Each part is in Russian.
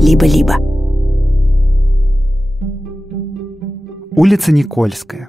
либо-либо. Улица Никольская.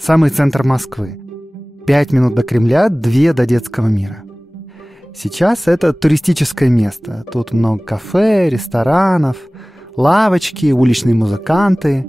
Самый центр Москвы. Пять минут до Кремля, две до детского мира. Сейчас это туристическое место. Тут много кафе, ресторанов, лавочки, уличные музыканты.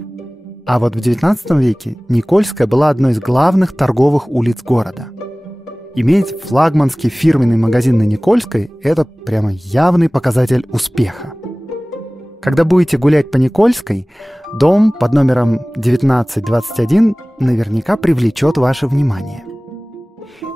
А вот в XIX веке Никольская была одной из главных торговых улиц города. Иметь флагманский фирменный магазин на Никольской – это прямо явный показатель успеха. Когда будете гулять по Никольской, дом под номером 1921 наверняка привлечет ваше внимание.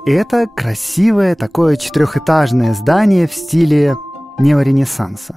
Это красивое такое четырехэтажное здание в стиле неоренессанса.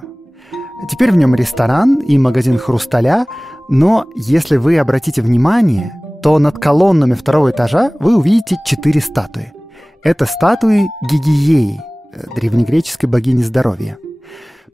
Теперь в нем ресторан и магазин хрусталя, но если вы обратите внимание, то над колоннами второго этажа вы увидите четыре статуи. Это статуи Гигиеи, э, древнегреческой богини здоровья.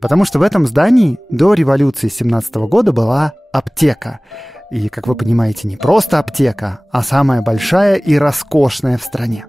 Потому что в этом здании до революции 17 года была аптека. И, как вы понимаете, не просто аптека, а самая большая и роскошная в стране.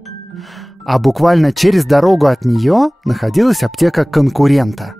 А буквально через дорогу от нее находилась аптека конкурента.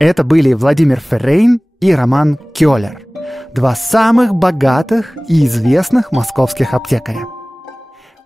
Это были Владимир Феррейн и Роман Кёлер, два самых богатых и известных московских аптекаря.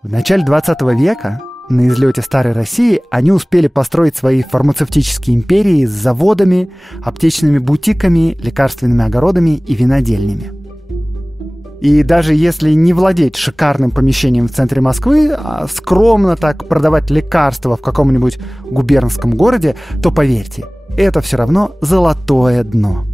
В начале 20 века на излете Старой России они успели построить свои фармацевтические империи с заводами, аптечными бутиками, лекарственными огородами и винодельнями. И даже если не владеть шикарным помещением в центре Москвы, а скромно так продавать лекарства в каком-нибудь губернском городе, то поверьте, это все равно золотое дно.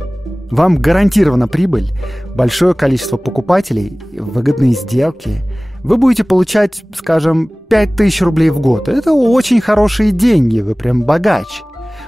Вам гарантирована прибыль, большое количество покупателей, выгодные сделки – вы будете получать, скажем, 5000 рублей в год. Это очень хорошие деньги, вы прям богач.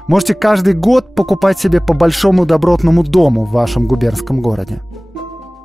Можете каждый год покупать себе по большому добротному дому в вашем губернском городе.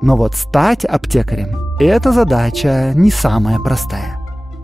Но вот стать аптекарем – эта задача не самая простая.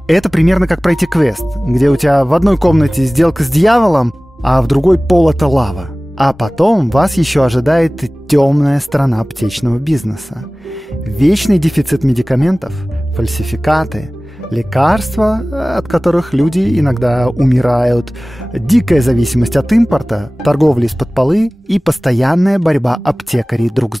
Это примерно как пройти квест, где у тебя в одной комнате сделка с дьяволом, а в другой пол – это лава. А потом вас еще ожидает темная сторона аптечного бизнеса. Вечный дефицит медикаментов – фальсификаты, лекарства, от которых люди иногда умирают, дикая зависимость от импорта, торговля из-под полы и постоянная борьба аптекарей друг с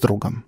другом.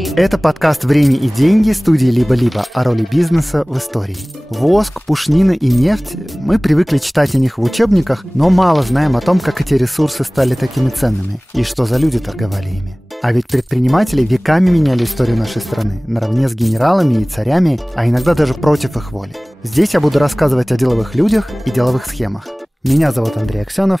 Это подкаст «Время и деньги» студии «Либо-либо» о роли бизнеса в истории. Воск, пушнина и нефть – мы привыкли читать о них в учебниках, но мало знаем о том, как эти ресурсы стали такими ценными и что за люди торговали ими. А ведь предприниматели веками меняли историю нашей страны, наравне с генералами и царями, а иногда даже против их воли. Здесь я буду рассказывать о деловых людях и деловых схемах. Меня зовут Андрей Аксенов.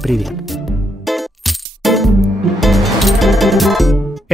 Привет.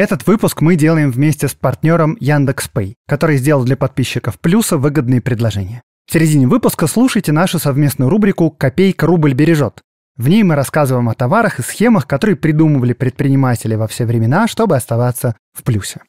Этот выпуск мы делаем вместе с партнером Яндекс.Пэй, который сделал для подписчиков Плюса выгодные предложения. В середине выпуска слушайте нашу совместную рубрику «Копейка рубль бережет». В ней мы рассказываем о товарах и схемах, которые придумывали предприниматели во все времена, чтобы оставаться в плюсе.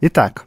Итак,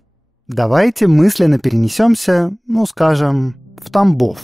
давайте мысленно перенесемся, ну, скажем, в Тамбов.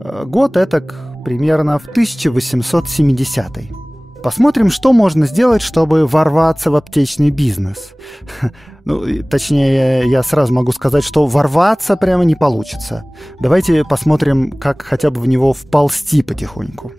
Э, год это примерно в 1870 -й. Посмотрим, что можно сделать, чтобы ворваться в аптечный бизнес. Ну, точнее, я сразу могу сказать, что ворваться прямо не получится. Давайте посмотрим, как хотя бы в него вползти потихоньку.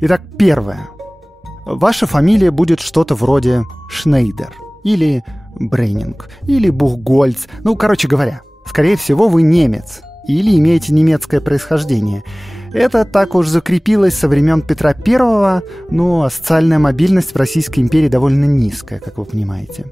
Итак, первое. Ваша фамилия будет что-то вроде Шнейдер или Брейнинг или Бухгольц. Ну, короче говоря, скорее всего, вы немец или имеете немецкое происхождение – это так уж закрепилось со времен Петра I, но социальная мобильность в Российской империи довольно низкая, как вы понимаете.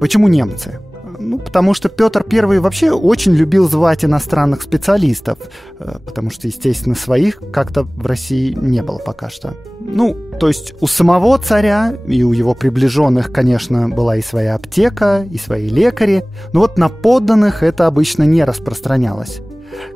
Почему немцы? Ну, потому что Петр I вообще очень любил звать иностранных специалистов, э, потому что, естественно, своих как-то в России не было пока что. Ну, то есть у самого царя и у его приближенных, конечно, была и своя аптека, и свои лекари, но вот на подданных это обычно не распространялось.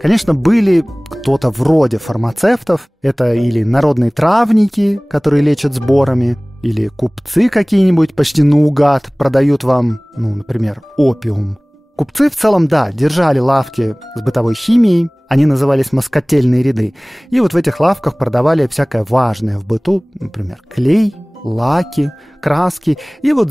Конечно, были кто-то вроде фармацевтов, это или народные травники, которые лечат сборами, или купцы какие-нибудь почти наугад продают вам, ну, например, опиум. Купцы в целом, да, держали лавки с бытовой химией, они назывались москотельные ряды. И вот в этих лавках продавали всякое важное в быту, например, клей, лаки, краски и вот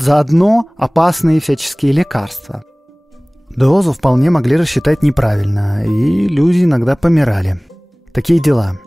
заодно опасные всяческие лекарства. Дозу вполне могли рассчитать неправильно, и люди иногда помирали. Такие дела.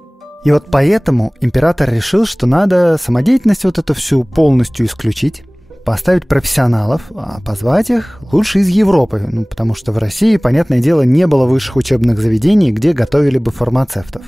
И вот поэтому император решил, что надо самодеятельность вот эту всю полностью исключить, поставить профессионалов, а позвать их лучше из Европы, ну, потому что в России, понятное дело, не было высших учебных заведений, где готовили бы фармацевтов.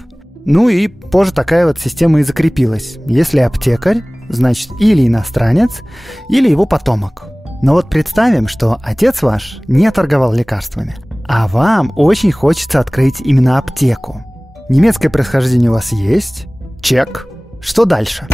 Ну и позже такая вот система и закрепилась. Если аптекарь, значит или иностранец, или его потомок. Но вот представим, что отец ваш не торговал лекарствами, а вам очень хочется открыть именно аптеку. Немецкое происхождение у вас есть? Чек. Что дальше?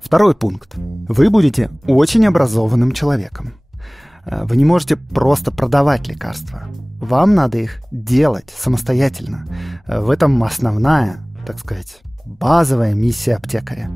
Второй пункт. Вы будете очень образованным человеком. Э, вы не можете просто продавать лекарства. Вам надо их делать самостоятельно. Э, в этом основная, так сказать, базовая миссия аптекаря.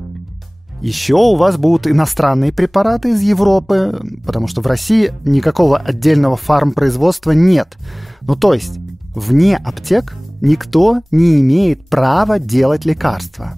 Еще у вас будут иностранные препараты из Европы, потому что в России никакого отдельного фармпроизводства нет. Ну то есть, вне аптек никто не имеет права делать лекарства.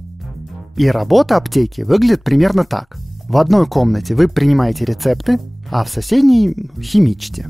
И работа аптеки выглядит примерно так. В одной комнате вы принимаете рецепты, а в соседней химичите.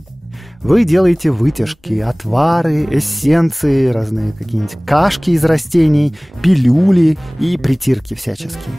Вы делаете вытяжки, отвары, эссенции, разные какие-нибудь кашки из растений, пилюли и притирки всяческие.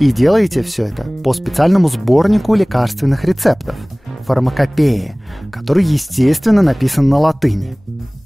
И делаете все это по специальному сборнику лекарственных рецептов – фармакопеи, который, естественно, написан на латыни.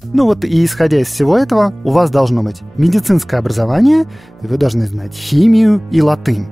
Ну вот и исходя из всего этого, у вас должно быть медицинское образование, и вы должны знать химию и латынь.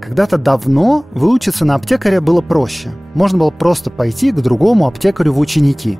Когда-то давно выучиться на аптекаря было проще. Можно было просто пойти к другому аптекарю в ученики.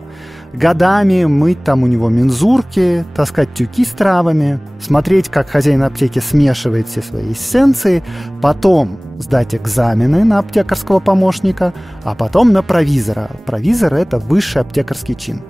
Годами мыть там у него мензурки, таскать тюки с травами, смотреть, как хозяин аптеки смешивает все свои эссенции, потом сдать экзамены на аптекарского помощника, а потом на провизора. Провизор – это высший аптекарский чин.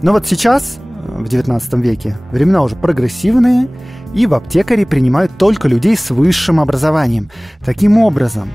Но вот сейчас, в 19 веке, времена уже прогрессивные, и в аптекаре принимают только людей с высшим образованием. Таким образом,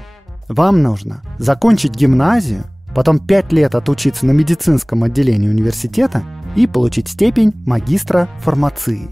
вам нужно закончить гимназию, потом 5 лет отучиться на медицинском отделении университета и получить степень магистра фармации.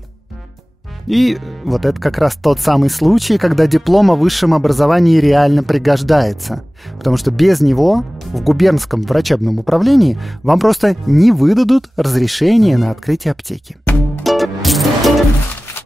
И вот это как раз тот самый случай, когда диплом о высшем образовании реально пригождается. Потому что без него в губернском врачебном управлении вам просто не выдадут разрешение на открытие аптеки.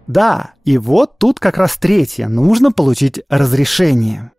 Да, и вот тут как раз третье. Нужно получить разрешение.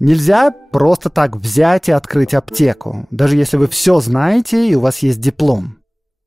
Нельзя просто так взять и открыть аптеку, даже если вы все знаете и у вас есть диплом.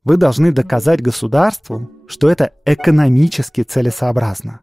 Вы должны доказать государству, что это экономически целесообразно.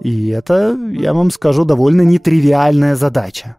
И это, я вам скажу, довольно нетривиальная задача.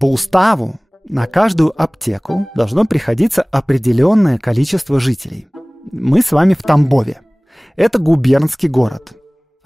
По уставу на каждую аптеку должно приходиться определенное количество жителей. Мы с вами в Тамбове. Это губернский город.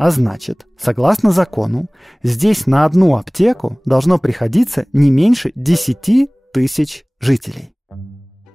А значит, согласно закону, здесь на одну аптеку должно приходиться не меньше 10 тысяч жителей.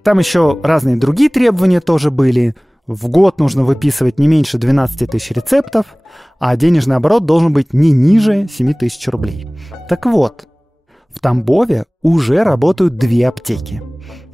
Там еще разные другие требования тоже были. В год нужно выписывать не меньше 12 тысяч рецептов, а денежный оборот должен быть не ниже 7 тысяч рублей. Так вот, в Тамбове уже работают две аптеки.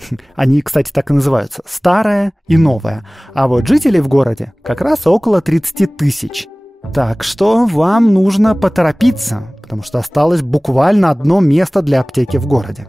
Они, кстати, так и называются. Старая и новая. А вот жителей в городе как раз около 30 тысяч. Так что вам нужно поторопиться, потому что осталось буквально одно место для аптеки в городе.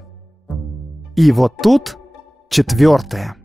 И вот тут четвертое.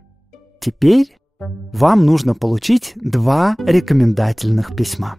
Теперь вам нужно получить два рекомендательных письма.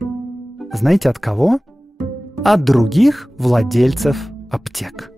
Знаете от кого? От других владельцев аптек.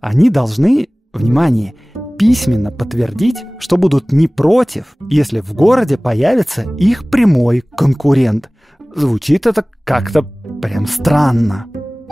Они должны, внимание, письменно подтвердить, что будут не против, если в городе появится их прямой конкурент, звучит это как-то прям странно.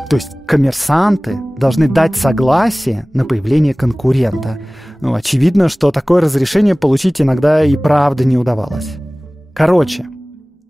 То есть коммерсанты должны дать согласие на появление конкурента. Ну, очевидно, что такое разрешение получить иногда и правда не удавалось. Короче,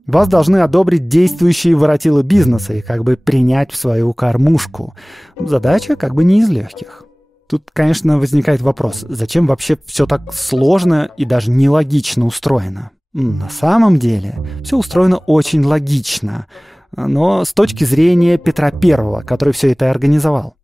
вас должны одобрить действующие воротилы бизнеса и как бы принять в свою кормушку. Задача как бы не из легких. Тут, конечно, возникает вопрос, зачем вообще все так сложно и даже нелогично устроено? На самом деле все устроено очень логично, но с точки зрения Петра I, который все это организовал.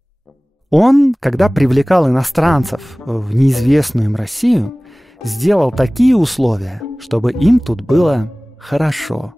Он, когда привлекал иностранцев в неизвестную им Россию, сделал такие условия, чтобы им тут было хорошо.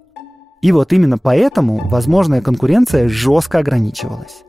И вот именно поэтому возможная конкуренция жестко ограничивалась.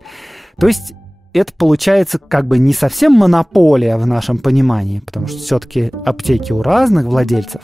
То есть это получается как бы не совсем монополия в нашем понимании, потому что все-таки аптеки у разных владельцев.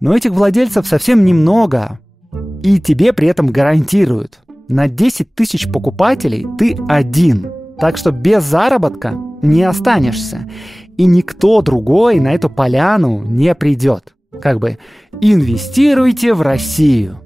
Но этих владельцев совсем немного. И тебе при этом гарантируют, на 10 тысяч покупателей ты один. Так что без заработка не останешься. И никто другой на эту поляну не придет. Как бы инвестируйте в Россию.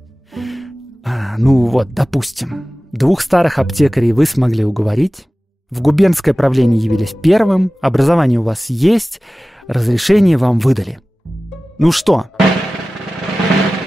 А, ну вот, допустим, двух старых аптекарей вы смогли уговорить. В губернское правление явились первым, образование у вас есть, разрешение вам выдали. Ну что,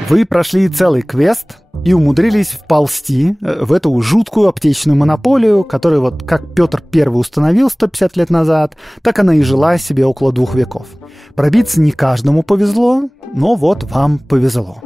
вы прошли целый квест и умудрились вползти э, в эту жуткую аптечную монополию, которую вот как Петр I установил 150 лет назад, так она и жила себе около двух веков. Пробиться не каждому повезло, но вот вам повезло.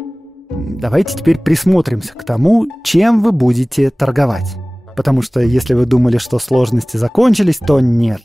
Давайте теперь присмотримся к тому, чем вы будете торговать. Потому что если вы думали, что сложности закончились, то нет.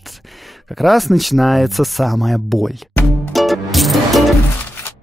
Как раз начинается самая боль.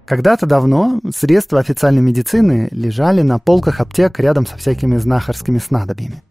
Когда-то давно средства официальной медицины лежали на полках аптек рядом со всякими знахарскими снадобьями.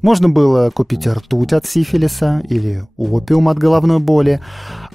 Можно было купить ртуть от сифилиса или опиум от головной боли,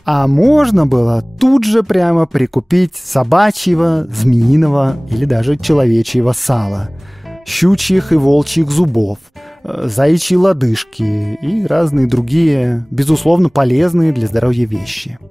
а можно было тут же прямо прикупить собачьего, змеиного или даже человечьего сала, щучьих и волчьих зубов, заячьи лодыжки и разные другие, безусловно, полезные для здоровья вещи –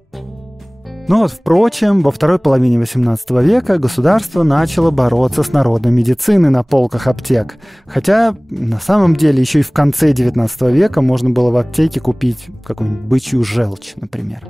но ну вот, впрочем, во второй половине XVIII века государство начало бороться с народной медициной на полках аптек. Хотя, на самом деле, еще и в конце XIX века можно было в аптеке купить какую-нибудь бычью желчь, например.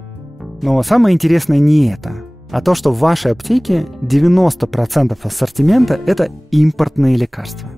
Но самое интересное не это, а то, что в вашей аптеке 90% ассортимента – это импортные лекарства.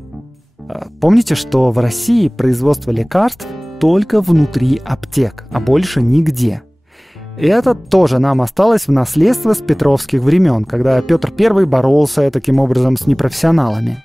А, помните, что в России производство лекарств только внутри аптек, а больше нигде – и это тоже нам осталось в наследство с петровских времен, когда Петр I боролся таким образом с непрофессионалами.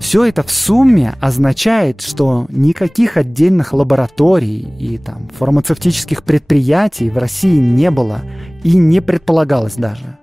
Все это в сумме означает, что никаких отдельных лабораторий и там, фармацевтических предприятий в России не было и не предполагалось даже.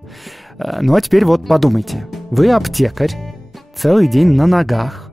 Э, ну а теперь вот подумайте. Вы аптекарь, целый день на ногах,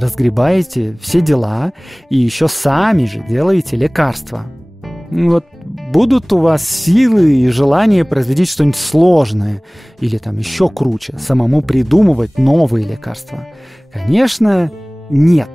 разгребаете все дела и еще сами же делаете лекарства. Вот будут у вас силы и желание производить что-нибудь сложное или там еще круче, самому придумывать новые лекарства? Конечно, нет.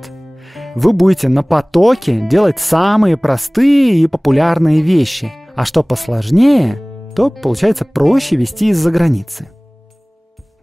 Вы будете на потоке делать самые простые и популярные вещи, а что посложнее, то получается проще вести из-за границы.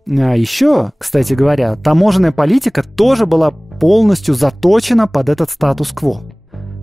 А еще, кстати говоря, таможенная политика тоже была полностью заточена под этот статус-кво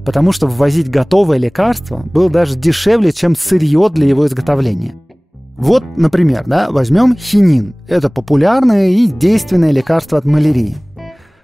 потому что ввозить готовое лекарство было даже дешевле, чем сырье для его изготовления. Вот, например, да, возьмем хинин. Это популярное и действенное лекарство от малярии.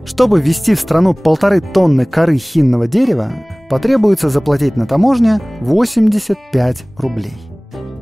Чтобы ввести в страну полторы тонны коры хинного дерева, потребуется заплатить на таможне 85 рублей.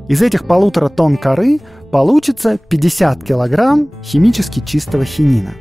Из этих полутора тонн коры получится 50 килограмм химически чистого хинина.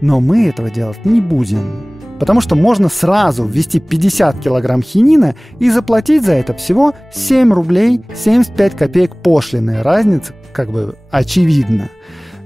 Но мы этого делать не будем. Потому что можно сразу ввести 50 килограмм хинина и заплатить за это всего 7 рублей 75 копеек пошлины. Разница как бы очевидна.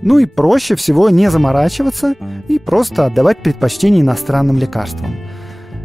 Ну и проще всего не заморачиваться и просто отдавать предпочтение иностранным лекарствам.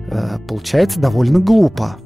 Э, получается довольно глупо.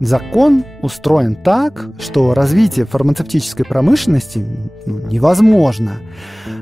Закон устроен так, что развитие фармацевтической промышленности ну, невозможно.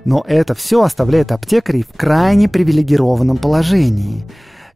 Но это все оставляет аптекарей в крайне привилегированном положении.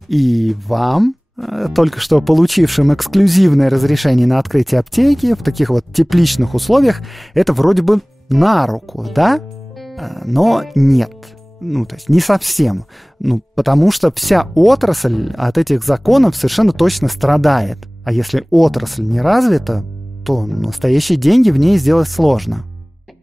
И вам, э, только что получившим эксклюзивное разрешение на открытие аптеки в таких вот тепличных условиях, это вроде бы на руку, да? Э, но нет. Ну, то есть не совсем. Ну, потому что вся отрасль от этих законов совершенно точно страдает. А если отрасль не развита, то настоящие деньги в ней сделать сложно.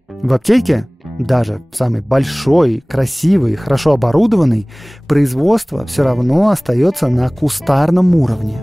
В аптеке, даже самый большой, красивый, хорошо оборудованный, производство все равно остается на кустарном уровне.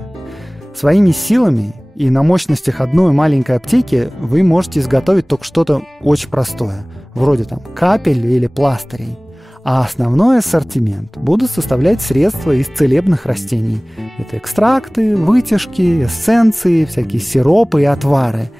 Своими силами и на мощностях одной маленькой аптеки вы можете изготовить только что-то очень простое, вроде там капель или пластырей а основной ассортимент будут составлять средства из целебных растений. Это экстракты, вытяжки, эссенции, всякие сиропы и отвары.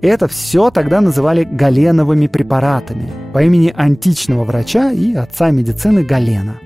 Это все тогда называли галеновыми препаратами по имени античного врача и отца медицины Галена.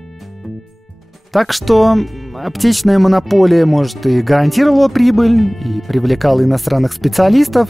Так что аптечная монополия, может, и гарантировала прибыль, и привлекала иностранных специалистов,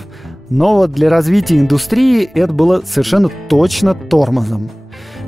но вот для развития индустрии это было совершенно точно тормозом.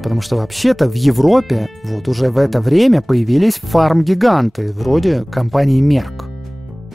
Потому что вообще-то в Европе вот уже в это время появились фарм-гиганты, вроде компании Merck.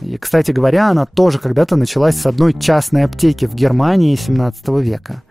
И, кстати говоря, она тоже когда-то началась с одной частной аптеки в Германии 17 века.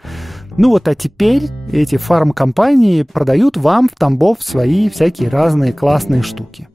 Ну вот, а теперь эти фармкомпании продают вам в Тамбов свои всякие разные классные штуки.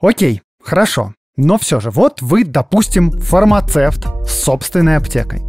Окей, хорошо. Но все же, вот вы, допустим, фармацевт с собственной аптекой.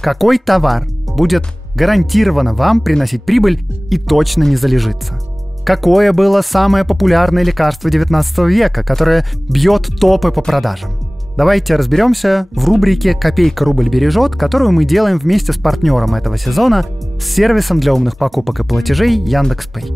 Какой товар будет гарантированно вам приносить прибыль и точно не залежится? Какое было самое популярное лекарство 19 века, которое бьет топы по продажам? Давайте разберемся в рубрике «Копейка рубль бережет», которую мы делаем вместе с партнером этого сезона, с сервисом для умных покупок и платежей Яндекс.Пэй.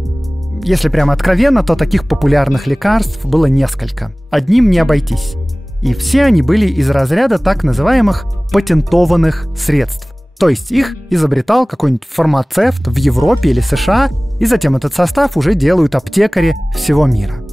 Если прямо откровенно, то таких популярных лекарств было несколько. Одним не обойтись. И все они были из разряда так называемых патентованных средств. То есть их изобретал какой-нибудь фармацевт в Европе или США, и затем этот состав уже делают аптекари всего мира.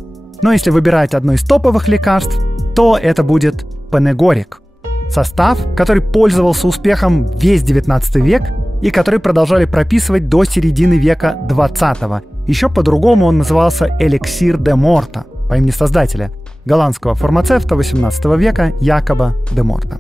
Но если выбирать одно из топовых лекарств, то это будет панегорик. Состав, который пользовался успехом весь 19 век и который продолжали прописывать до середины века 20 -го. Еще по-другому он назывался эликсир де Морта по имени создателя, голландского фармацевта 18 века Якоба де Морта.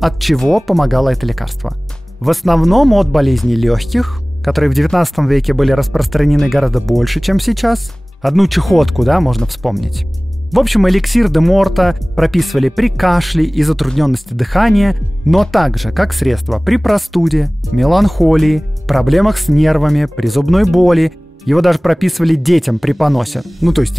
От чего помогало это лекарство? В основном от болезней легких, которые в 19 веке были распространены гораздо больше, чем сейчас. Одну чехотку, да, можно вспомнить. В общем, эликсир де Морта прописывали при кашле и затрудненности дыхания, но также как средство при простуде, меланхолии, проблемах с нервами, при зубной боли. Его даже прописывали детям при поносе. Ну, то есть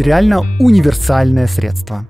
реально универсальное средство.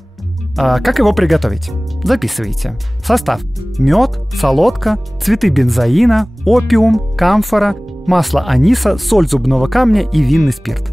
А как его приготовить? Записывайте. Состав. Мед, солодка, цветы бензоина, опиум, камфора, масло аниса, соль зубного камня и винный спирт.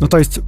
Ну, то есть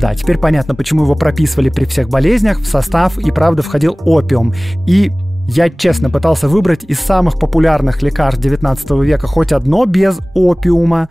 да, теперь понятно, почему его прописывали при всех болезнях. В состав и правда входил опиум. И я честно пытался выбрать из самых популярных лекарств 19 века хоть одно без опиума,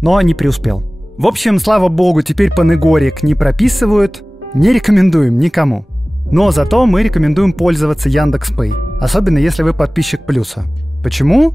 но не преуспел. В общем, слава богу, теперь панегорик не прописывают. Не рекомендуем никому. Но зато мы рекомендуем пользоваться Яндекс.Пэй, особенно если вы подписчик плюса. Почему?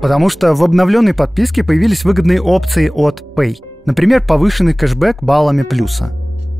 Потому что в обновленной подписке появились выгодные опции от Pay. Например, повышенный кэшбэк баллами плюса.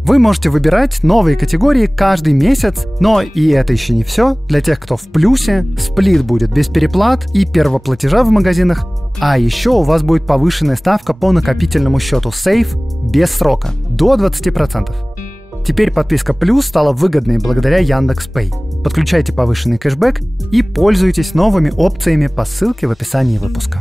Вы можете выбирать новые категории каждый месяц, но и это еще не все. Для тех, кто в плюсе, сплит будет без переплат и первого платежа в магазинах, а еще у вас будет повышенная ставка по накопительному счету Safe без срока до 20%. Теперь подписка Плюс стала выгодной благодаря Яндекс Pay. Подключайте повышенный кэшбэк и пользуйтесь новыми опциями по ссылке в описании выпуска.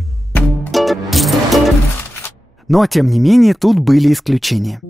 Но, тем не менее, тут были исключения.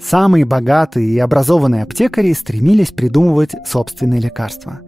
Самые богатые и образованные аптекари стремились придумывать собственные лекарства.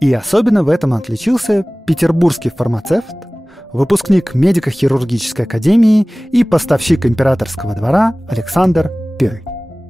И особенно в этом отличился петербургский фармацевт, выпускник медико-хирургической академии и поставщик императорского двора Александр Пёль.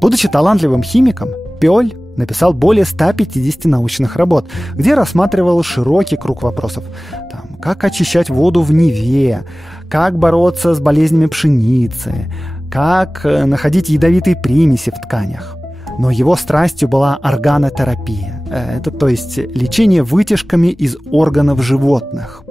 Будучи талантливым химиком, Пёль написал более 150 научных работ, где рассматривал широкий круг вопросов. Там, как очищать воду в Неве, как бороться с болезнями пшеницы, как э, находить ядовитые примеси в тканях. Но его страстью была органотерапия. Э, это то есть лечение вытяжками из органов животных.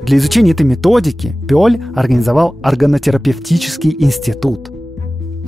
Для изучения этой методики Пёль организовал органотерапевтический институт.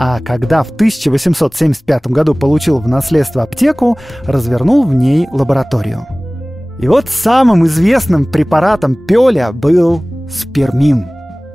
А когда в 1875 году получил в наследство аптеку, развернул в ней лабораторию. И вот самым известным препаратом Пёля был спермин.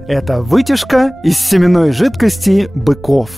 Это вытяжка из семенной жидкости быков.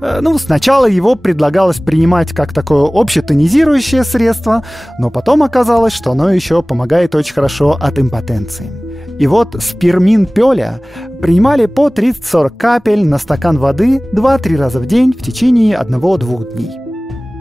Э, ну, сначала его предлагалось принимать как такое общетонизирующее средство, но потом оказалось, что оно еще помогает очень хорошо от импотенции. И вот спермин пёля принимали по 30-40 капель на стакан воды 2-3 раза в день в течение 1-2 дней.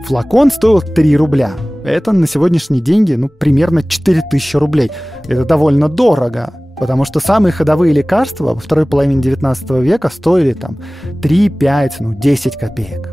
Флакон стоил 3 рубля. Это на сегодняшние деньги ну, примерно 4000 рублей. Это довольно дорого. Потому что самые ходовые лекарства во второй половине 19 века стоили там 3, 5, ну 10 копеек.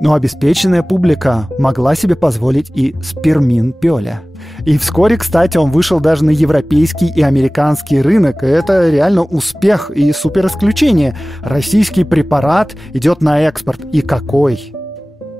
Но обеспеченная публика могла себе позволить и спермин пёля. И вскоре, кстати, он вышел даже на европейский и американский рынок. И это реально успех и супер исключение. Российский препарат идет на экспорт. И какой!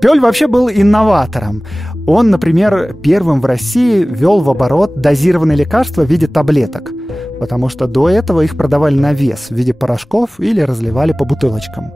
Пёль вообще был инноватором. Он, например, первым в России ввел в оборот дозированные лекарства в виде таблеток, потому что до этого их продавали на вес в виде порошков или разливали по бутылочкам.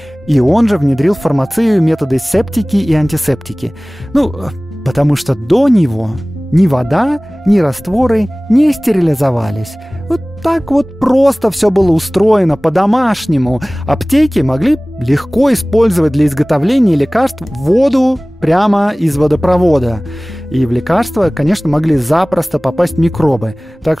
И он же внедрил в фармацию методы септики и антисептики. Ну, потому что до него ни вода, ни растворы не стерилизовались. Вот так вот просто все было устроено по-домашнему. Аптеки могли легко использовать для изготовления лекарств воду прямо из водопровода. И в лекарства, конечно, могли запросто попасть микробы. Так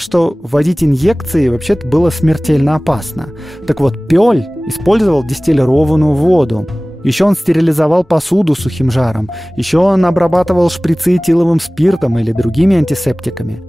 что вводить инъекции вообще-то было смертельно опасно. Так вот, Пёль использовал дистиллированную воду. Еще он стерилизовал посуду сухим жаром. Еще он обрабатывал шприцы этиловым спиртом или другими антисептиками.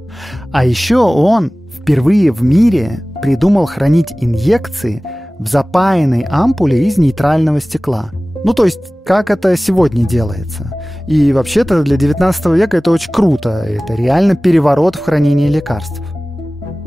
А еще он впервые в мире придумал хранить инъекции в запаянной ампуле из нейтрального стекла. Ну, то есть, как это сегодня делается. И вообще-то для 19 века это очень круто. Это реально переворот в хранении лекарств.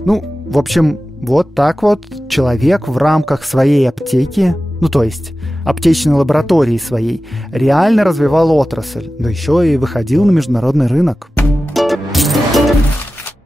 Ну, в общем, вот так вот человек в рамках своей аптеки, ну то есть аптечной лаборатории своей, реально развивал отрасль, да еще и выходил на международный рынок.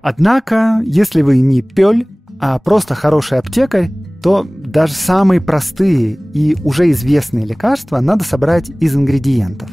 Однако, если вы не пёль, а просто хороший аптекарь, то даже самые простые и уже известные лекарства надо собрать из ингредиентов.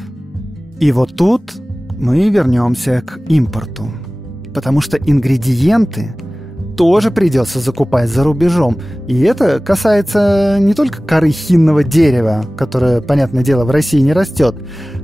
И вот тут мы вернемся к импорту. Потому что ингредиенты тоже придется закупать за рубежом. И это касается не только коры хинного дерева, которое, понятное дело, в России не растет,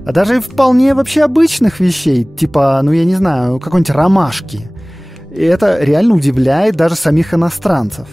а даже вполне вообще обычных вещей, типа, ну я не знаю, какой-нибудь ромашки – и это реально удивляет даже самих иностранцев.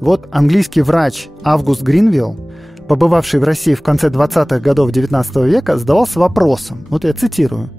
Вот английский врач Август Гринвилл, побывавший в России в конце 20-х годов 19 века, задавался вопросом, вот я цитирую,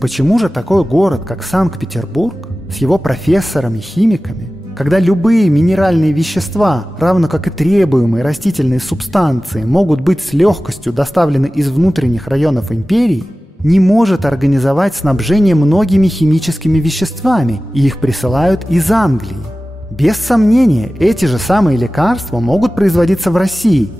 «Почему же такой город, как Санкт-Петербург, с его профессорами, химиками, когда любые минеральные вещества, равно как и требуемые растительные субстанции, могут быть с легкостью доставлены из внутренних районов империи, не может организовать снабжение многими химическими веществами, и их присылают из Англии. Без сомнения, эти же самые лекарства могут производиться в России,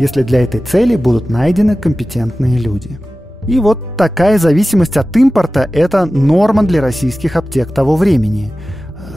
если для этой цели будут найдены компетентные люди. И вот такая зависимость от импорта – это норма для российских аптек того времени.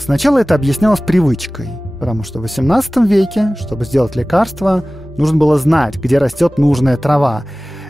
Сначала это объяснялось привычкой, потому что в XVIII веке, чтобы сделать лекарство, нужно было знать, где растет нужная трава.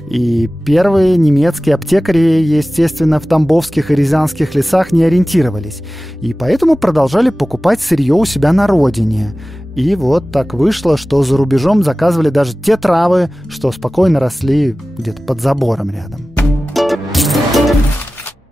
И первые немецкие аптекари, естественно, в тамбовских и рязанских лесах не ориентировались. И поэтому продолжали покупать сырье у себя на родине. И вот так вышло, что за рубежом заказывали даже те травы, что спокойно росли где-то под забором рядом.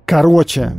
Короче,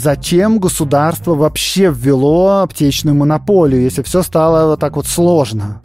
зачем государство вообще ввело аптечную монополию, если все стало вот так вот сложно?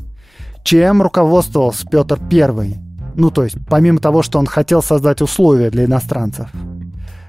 Чем руководствовался Петр Первый? Ну, то есть, помимо того, что он хотел создать условия для иностранцев.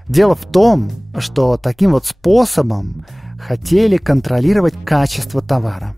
Дело в том, что таким вот способом хотели контролировать качество товара.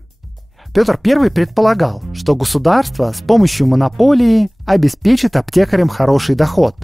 Петр I предполагал, что государство с помощью монополии обеспечит аптекарям хороший доход,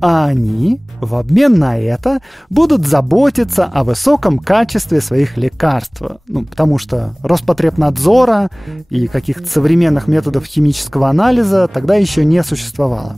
а они в обмен на это будут заботиться о высоком качестве своих лекарств. Ну, потому что Роспотребнадзора и каких-то современных методов химического анализа тогда еще не существовало.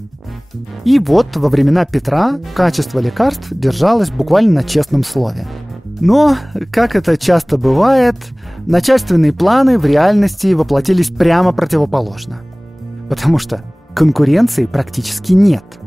И вот во времена Петра качество лекарств держалось буквально на честном слове. Но, как это часто бывает, начальственные планы в реальности воплотились прямо противоположно. Потому что конкуренции практически нет –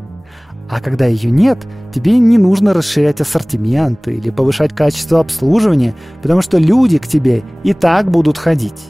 а когда ее нет, тебе не нужно расширять ассортимент или повышать качество обслуживания, потому что люди к тебе и так будут ходить.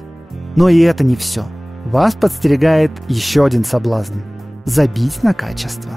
Но и это не все. Вас подстерегает еще один соблазн – забить на качество.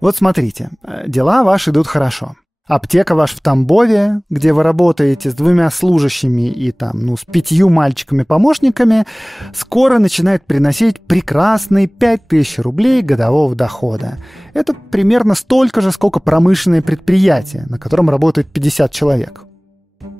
Вот смотрите, дела ваши идут хорошо. Аптека ваш в Тамбове, где вы работаете с двумя служащими и там, ну, с пятью мальчиками-помощниками, скоро начинает приносить прекрасные 5000 рублей годового дохода. Это примерно столько же, сколько промышленное предприятие, на котором работает 50 человек.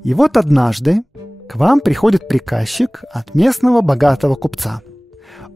И вот однажды к вам приходит приказчик от местного богатого купца.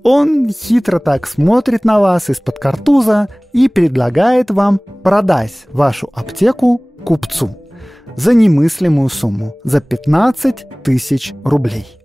Он хитро так смотрит на вас из-под картуза и предлагает вам продать вашу аптеку купцу за немыслимую сумму, за 15 тысяч рублей.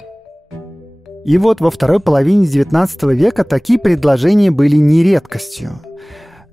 И вот во второй половине XIX века такие предложения были не редкостью.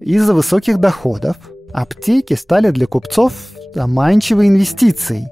Из-за высоких доходов аптеки стали для купцов заманчивой инвестицией.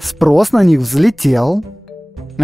Спрос на них взлетел,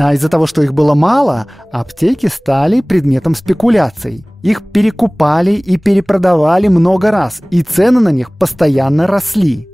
а из-за того, что их было мало, аптеки стали предметом спекуляций. Их перекупали и перепродавали много раз, и цены на них постоянно росли.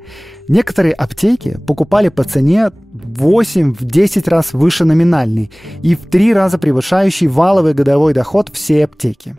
Некоторые аптеки покупали по цене 8-10 раз выше номинальной и в 3 раза превышающий валовый годовой доход всей аптеки.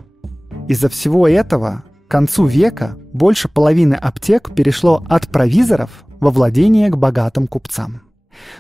Из-за всего этого к концу века больше половины аптек перешло от провизоров во владение к богатым купцам.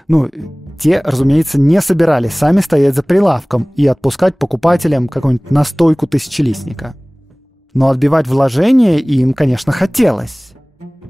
Ну, те, разумеется, не собирались сами стоять за прилавком и отпускать покупателям какую-нибудь настойку тысячелистника. Но отбивать вложения им, конечно, хотелось.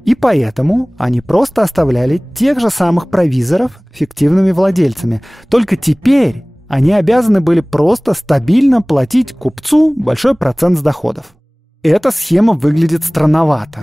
И поэтому они просто оставляли тех же самых провизоров фиктивными владельцами. Только теперь они обязаны были просто стабильно платить купцу большой процент с доходов. Эта схема выглядит странновато.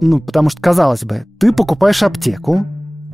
Ну, потому что, казалось бы, ты покупаешь аптеку,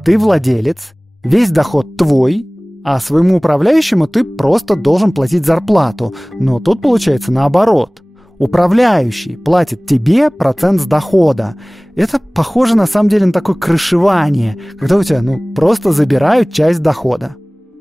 ты владелец, весь доход твой, а своему управляющему ты просто должен платить зарплату. Но тут получается наоборот. Управляющий платит тебе процент с дохода. Это похоже на самом деле на такое крышевание, когда у тебя ну, просто забирают часть дохода.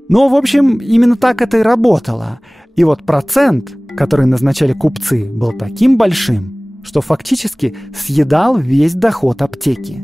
Но, в общем, именно так это и работало. И вот процент, который назначали купцы, был таким большим, что фактически съедал весь доход аптеки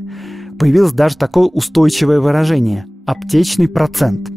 появилось даже такое устойчивое выражение – аптечный процент.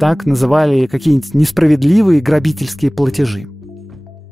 Так называли какие-нибудь несправедливые грабительские платежи.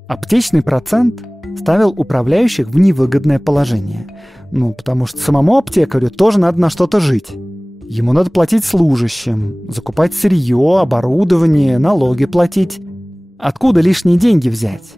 Аптечный процент ставил управляющих в невыгодное положение. Ну, потому что самому аптекарю тоже надо на что-то жить. Ему надо платить служащим, закупать сырье, оборудование, налоги платить. Откуда лишние деньги взять?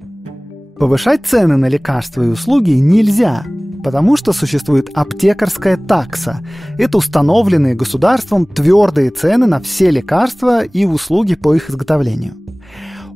Повышать цены на лекарства и услуги нельзя, потому что существует аптекарская такса. Это установленные государством твердые цены на все лекарства и услуги по их изготовлению.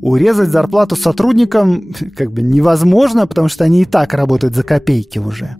Урезать зарплату сотрудникам как бы невозможно, потому что они и так работают за копейки уже.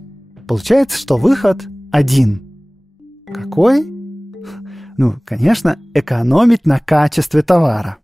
Получается, что выход один. Какой? Ну, конечно, экономить на качестве товара.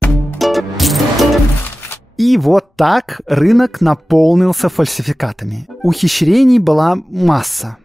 И вот так рынок наполнился фальсификатами. Ухищрений была масса.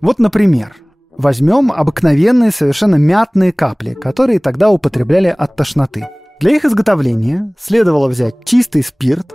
Вот, например, возьмем обыкновенные совершенно мятные капли, которые тогда употребляли от тошноты. Для их изготовления следовало взять чистый спирт,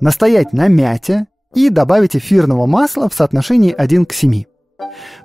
настоять на мяте и добавить эфирного масла в соотношении 1 к 7.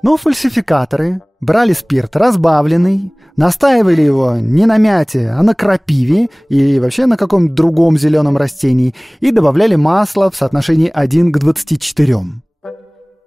Но фальсификаторы брали спирт разбавленный, настаивали его не на мяте, а на крапиве или вообще на каком-то другом зеленом растении и добавляли масло в соотношении 1 к 24.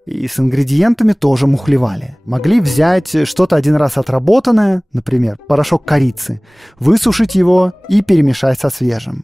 И с ингредиентами тоже мухлевали. Могли взять что-то один раз отработанное, например, порошок корицы, высушить его и перемешать со свежим.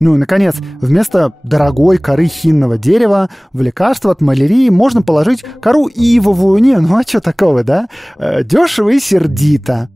Ну и, наконец, вместо дорогой коры хинного дерева в лекарство от малярии можно положить кору ивовую. Не, ну а что такого, да? Э, дешево и сердито.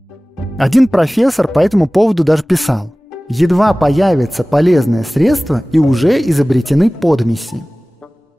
Один профессор по этому поводу даже писал. Едва появится полезное средство, и уже изобретены подмеси.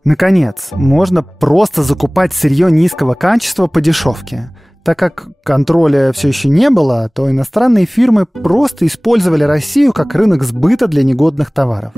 Наконец, можно просто закупать сырье низкого качества по дешевке. Так как контроля все еще не было, то иностранные фирмы просто использовали Россию как рынок сбыта для негодных товаров.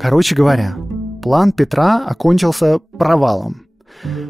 Короче говоря, план Петра окончился провалом.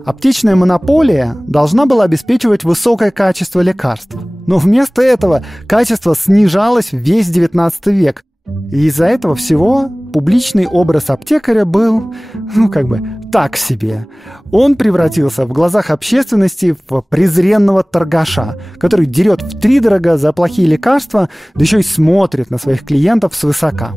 Аптечная монополия должна была обеспечивать высокое качество лекарств. Но вместо этого качество снижалось весь 19 век. И из-за этого всего публичный образ аптекаря был, ну, как бы, так себе. Он превратился в глазах общественности в презренного торгаша, который дерет в три дорого за плохие лекарства, да еще и смотрит на своих клиентов свысока.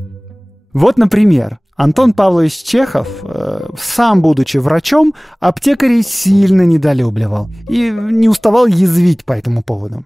Вот, например, Антон Павлович Чехов, э, сам будучи врачом, аптекарей сильно недолюбливал и не уставал язвить по этому поводу.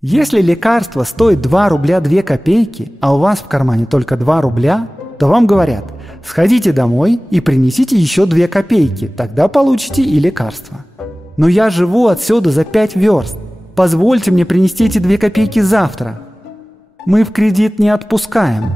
Если лекарство стоит 2 рубля 2 копейки, а у вас в кармане только 2 рубля, то вам говорят, сходите домой и принесите еще 2 копейки, тогда получите и лекарство. Но я живу отсюда за 5 верст. Позвольте мне принести эти 2 копейки завтра. Мы в кредит не отпускаем.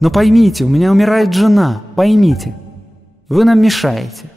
Но поймите, у меня умирает жена, поймите. Вы нам мешаете.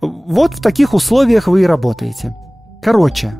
Вот в таких условиях вы и работаете. Короче,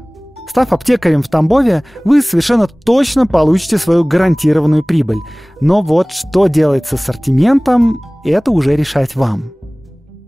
став аптекарем в Тамбове, вы совершенно точно получите свою гарантированную прибыль. Но вот что делать с ассортиментом, это уже решать вам.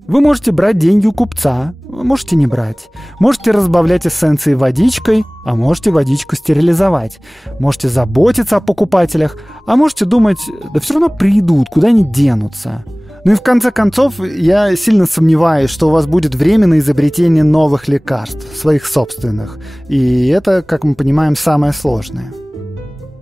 Вы можете брать деньги у купца, можете не брать. Можете разбавлять эссенции водичкой, а можете водичку стерилизовать. Можете заботиться о покупателях, а можете думать, да все равно придут, куда они денутся. Ну и в конце концов, я сильно сомневаюсь, что у вас будет время на изобретение новых лекарств, своих собственных. И это, как мы понимаем, самое сложное.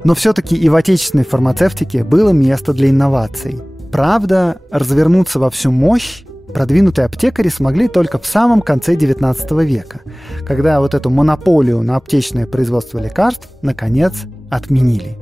Но все-таки и в отечественной фармацевтике было место для инноваций. Правда, развернуться во всю мощь продвинутые аптекари смогли только в самом конце XIX века, когда вот эту монополию на аптечное производство лекарств наконец отменили.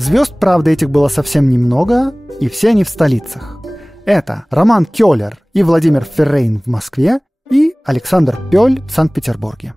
Звезд, правда, этих было совсем немного, и все они в столицах. Это Роман Кёлер и Владимир Феррейн в Москве и Александр Пёль в Санкт-Петербурге.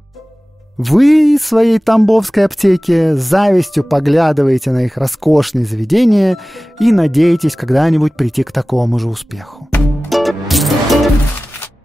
Вы из своей тамбовской аптеки завистью поглядываете на их роскошные заведения и надеетесь когда-нибудь прийти к такому же успеху.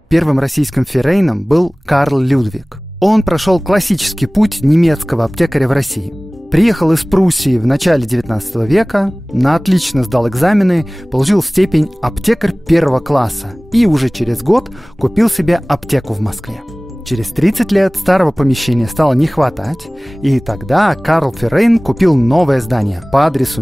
Первым российским феррейном был Карл Людвиг. Он прошел классический путь немецкого аптекаря в России. Приехал из Пруссии в начале 19 века, на отлично сдал экзамены, получил степень аптекарь первого класса и уже через год купил себе аптеку в Москве. Через 30 лет старого помещения стало не хватать, и тогда Карл Феррейн купил новое здание по адресу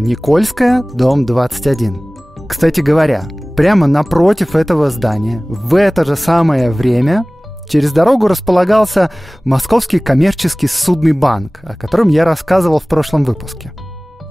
Никольская, дом 21. Кстати говоря, Прямо напротив этого здания в это же самое время через дорогу располагался Московский коммерческий судный банк, о котором я рассказывал в прошлом выпуске.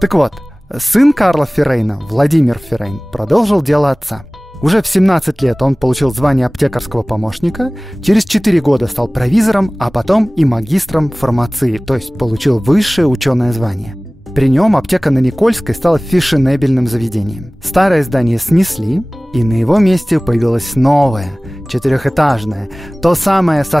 Так вот, сын Карла Феррейна, Владимир Феррейн, продолжил дело отца. Уже в 17 лет он получил звание аптекарского помощника, через 4 года стал провизором, а потом и магистром фармации, то есть получил высшее ученое звание – при нем аптека на Никольской стала фешенебельным заведением. Старое здание снесли, и на его месте появилось новое, четырехэтажное, то самое со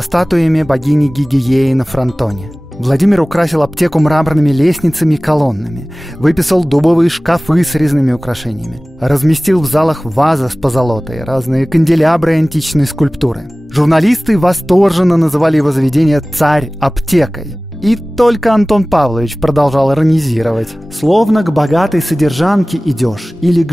статуями богини Гигиеи на фронтоне. Владимир украсил аптеку мраморными лестницами и колоннами, выписал дубовые шкафы с резными украшениями, разместил в залах вазы с позолотой, разные канделябры и античные скульптуры. Журналисты восторженно называли его заведение «царь аптекой», и только Антон Павлович продолжал иронизировать. Словно к богатой содержанке идешь или к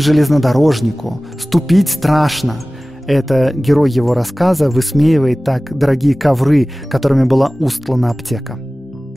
железнодорожнику. Ступить страшно. Это герой его рассказа высмеивает так дорогие ковры, которыми была устлана аптека.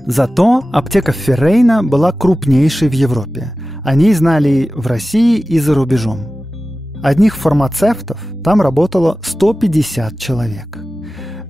Зато аптека Феррейна была крупнейшей в Европе. О ней знали в России и за рубежом. Одних фармацевтов там работало 150 человек.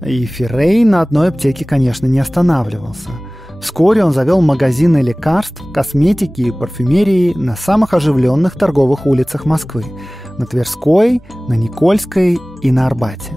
И Феррейн на одной аптеке, конечно, не останавливался – Вскоре он завел магазины лекарств, косметики и парфюмерии на самых оживленных торговых улицах Москвы – на Тверской, на Никольской и на Арбате.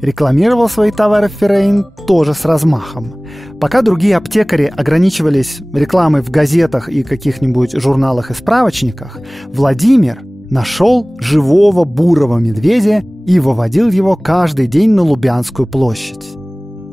Рекламировал свои товары Феррейн тоже с размахом. Пока другие аптекари ограничивались рекламой в газетах и каких-нибудь журналах и справочниках, Владимир нашел живого бурого медведя и выводил его каждый день на Лубянскую площадь.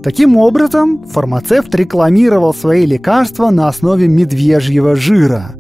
Таким образом, фармацевт рекламировал свои лекарства на основе медвежьего жира.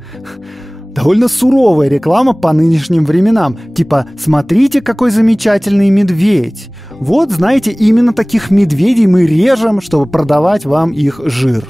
Довольно суровая реклама по нынешним временам. Типа «Смотрите, какой замечательный медведь!» Вот, знаете, именно таких медведей мы режем, чтобы продавать вам их жир.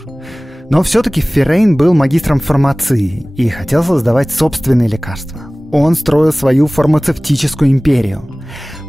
Но все-таки Феррейн был магистром фармации и хотел создавать собственные лекарства. Он строил свою фармацевтическую империю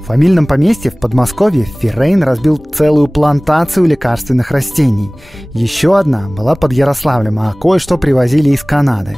фамильном поместье в Подмосковье Феррейн разбил целую плантацию лекарственных растений. Еще одна была под Ярославлем, а кое-что привозили из Канады.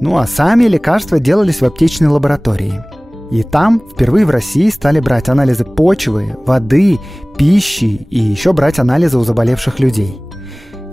Ну а сами лекарства делались в аптечной лаборатории. И там впервые в России стали брать анализы почвы, воды, пищи и еще брать анализы у заболевших людей.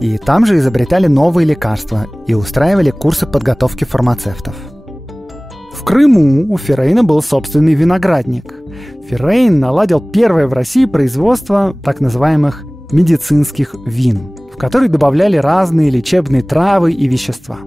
И там же изобретали новые лекарства и устраивали курсы подготовки фармацевтов. Крыму у Феррейна был собственный виноградник – Феррейн наладил первое в России производство так называемых медицинских вин, в которые добавляли разные лечебные травы и вещества.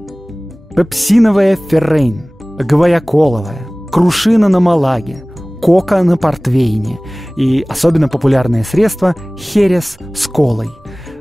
Пепсиновая феррейн, гвояколовая, крушина на малаге, кока на портвейне и особенно популярное средство херес с колой.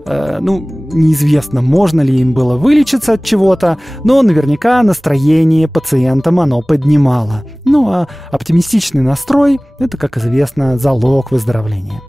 Э, ну, неизвестно, можно ли им было вылечиться от чего-то, но наверняка настроение пациентам оно поднимало. Ну а оптимистичный настрой – это, как известно, залог выздоровления.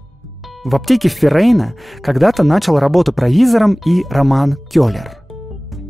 В аптеке Феррейна когда-то начал работу провизором и Роман Кёллер.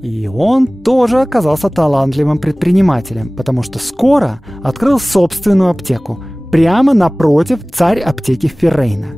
И он тоже оказался талантливым предпринимателем, потому что скоро открыл собственную аптеку прямо напротив царь аптеки Феррейна.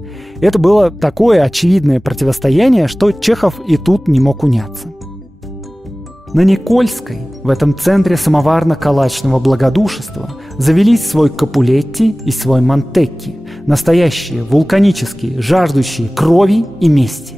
Это было такое очевидное противостояние, что Чехов и тут не мог уняться. На Никольской, в этом центре самоварно-калачного благодушества, завелись свой Капулетти и свой Монтекки, настоящие, вулканические, жаждущие крови и мести.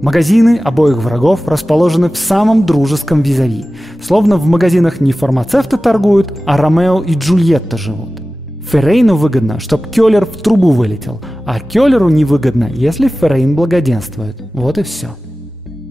Магазины обоих врагов расположены в самом дружеском визави, словно в магазинах не фармацевты торгуют, а Ромео и Джульетта живут. Феррейну выгодно, чтобы Келлер в трубу вылетел, а Келлеру невыгодно, если Феррейн благоденствует. Вот и все.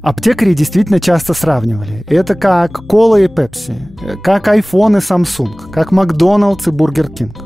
Аптекари действительно часто сравнивали. Это как кола и пепси, как iPhone и Samsung, как Макдоналдс и Бургер Кинг.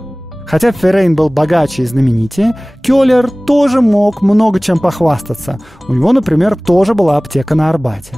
Хотя Феррейн был богаче и знаменитее, Кёллер тоже мог много чем похвастаться. У него, например, тоже была аптека на Арбате.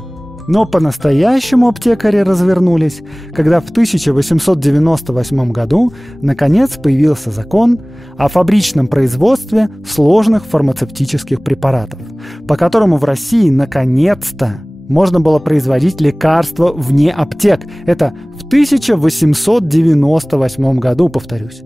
Но по-настоящему аптекари развернулись, когда в 1898 году наконец появился закон о фабричном производстве сложных фармацевтических препаратов, по которому в России наконец-то можно было производить лекарства вне аптек. Это в 1898 году, повторюсь.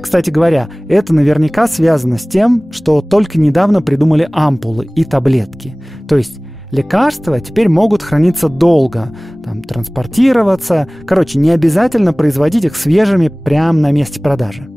Кстати говоря, это наверняка связано с тем, что только недавно придумали ампулы и таблетки. То есть лекарства теперь могут храниться долго, там, транспортироваться. Короче, не обязательно производить их свежими прямо на месте продажи.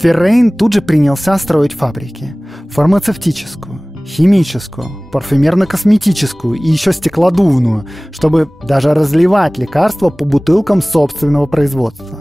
Феррейн тут же принялся строить фабрики. Фармацевтическую, химическую, парфюмерно-косметическую и еще стеклодувную, чтобы даже разливать лекарства по бутылкам собственного производства.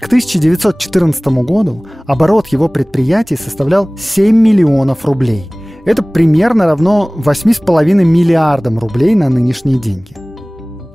К 1914 году оборот его предприятий составлял 7 миллионов рублей – это примерно равно 8,5 миллиардам рублей на нынешние деньги.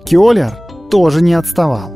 Киолер тоже не отставал.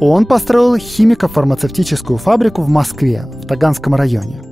Он построил химико-фармацевтическую фабрику в Москве, в Таганском районе.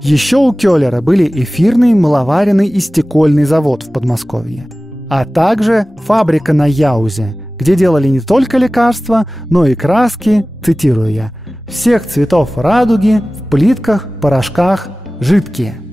Еще у Кёллера были эфирный, маловаренный и стекольный завод в Подмосковье. А также фабрика на Яузе, где делали не только лекарства, но и краски, цитирую я, всех цветов радуги в плитках, порошках, жидкие –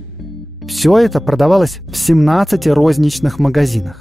все это продавалось в 17 розничных магазинах.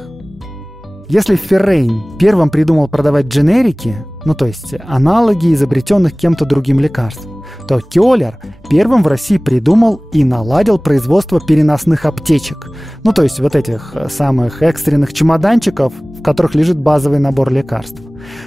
Если Феррейн первым придумал продавать дженерики, ну то есть аналоги изобретенных кем-то другим лекарств, то Кёлер первым в России придумал и наладил производство переносных аптечек, ну то есть вот этих э, самых экстренных чемоданчиков, в которых лежит базовый набор лекарств.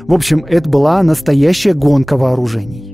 В общем, это была настоящая гонка вооружений.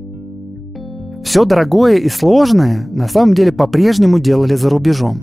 Все дорогое и сложное на самом деле по-прежнему делали за рубежом.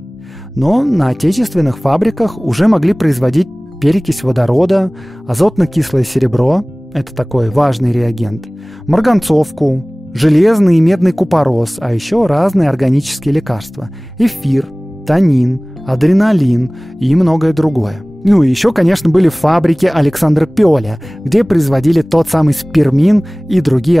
Но на отечественных фабриках уже могли производить перекись водорода, азотно-кислое серебро – это такой важный реагент, марганцовку, железный и медный купорос, а еще разные органические лекарства – эфир, танин, адреналин и многое другое. Ну и еще, конечно, были фабрики Александра Пиоля, где производили тот самый спермин и другие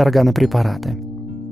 органопрепараты.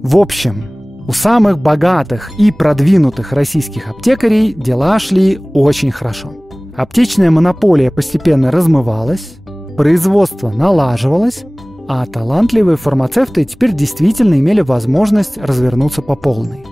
В общем, у самых богатых и продвинутых российских аптекарей дела шли очень хорошо. Аптечная монополия постепенно размывалась, производство налаживалось, а талантливые фармацевты теперь действительно имели возможность развернуться по полной.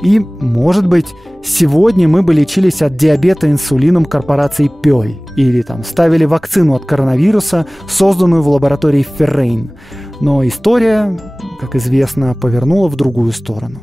И, может быть, сегодня мы бы лечились от диабета инсулином корпорации Пёль или там ставили вакцину от коронавируса, созданную в лаборатории Феррейн. Но история, как известно, повернула в другую сторону.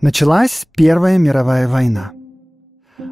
Началась Первая мировая война.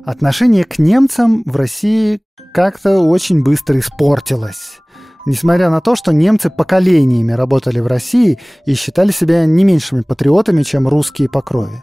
Отношение к немцам в России как-то очень быстро испортилось. Несмотря на то, что немцы поколениями работали в России и считали себя не меньшими патриотами, чем русские по крови.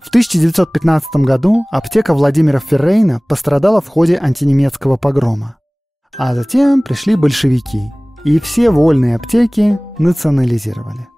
В 1915 году аптека Владимира Феррейна пострадала в ходе антинемецкого погрома. А затем пришли большевики, и все вольные аптеки национализировали.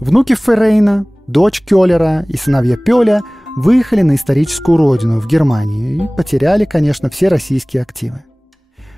Внуки Феррейна, дочь Кёллера и сыновья Пёля выехали на историческую родину, в Германию, и потеряли, конечно, все российские активы.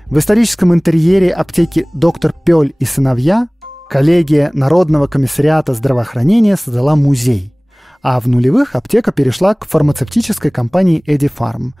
В историческом интерьере аптеки «Доктор Пёль и сыновья» коллегия Народного комиссариата здравоохранения создала музей. А в нулевых аптека перешла к фармацевтической компании Эди Фарм.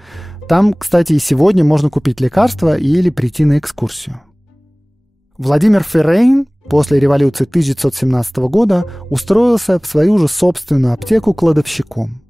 Там, кстати, и сегодня можно купить лекарства или прийти на экскурсию. Владимир Феррейн после революции 1917 года устроился в свою же собственную аптеку кладовщиком.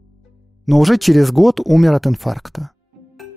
Но уже через год умер от инфаркта.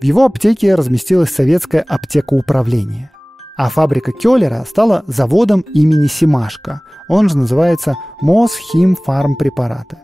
В его аптеке разместилась советская аптека управления. А фабрика Келлера стала заводом имени Симашко. Он же называется Мосхим Фарм Препараты.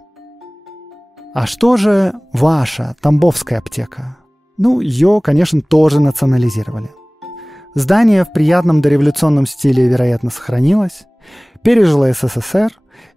А что же ваша Тамбовская аптека? Ну, ее, конечно, тоже национализировали. Здание в приятном дореволюционном стиле, вероятно, сохранилось, пережило СССР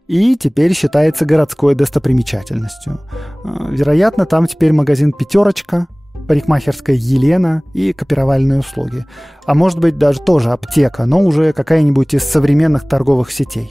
и теперь считается городской достопримечательностью. А, вероятно, там теперь магазин «Пятерочка», парикмахерская Елена и копировальные услуги. А может быть даже тоже аптека, но уже какая-нибудь из современных торговых сетей.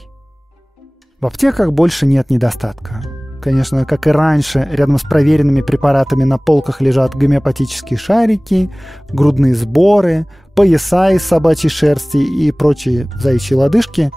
В аптеках больше нет недостатка. Конечно, как и раньше, рядом с проверенными препаратами на полках лежат гомеопатические шарики, грудные сборы, пояса из собачьей шерсти и прочие заячьи лодыжки,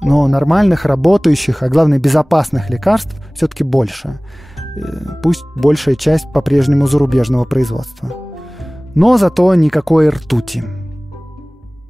но нормальных, работающих, а главное безопасных лекарств все-таки больше – Э, пусть большая часть по-прежнему зарубежного производства. Но зато никакой ртути.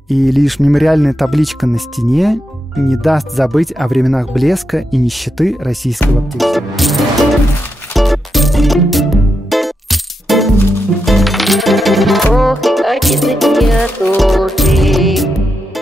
И лишь мемориальная табличка на стене не даст забыть о временах блеска и нищеты российского аптекарства.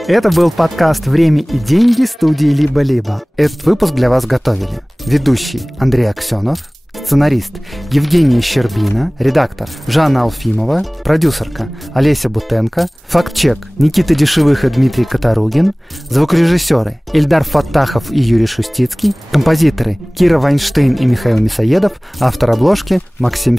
Это был подкаст «Время и деньги» студии «Либо-либо». Этот выпуск для вас готовили ведущий Андрей Аксенов, сценарист Евгения Щербина, редактор Жанна Алфимова, продюсерка Олеся Бутенко, фактчек Никита Дешевых и Дмитрий Катаругин, звукорежиссеры Эльдар Фаттахов и Юрий Шустицкий, композиторы Кира Вайнштейн и Михаил Мисоедов, автор обложки Максим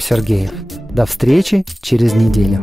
Сергеев. До встречи через неделю.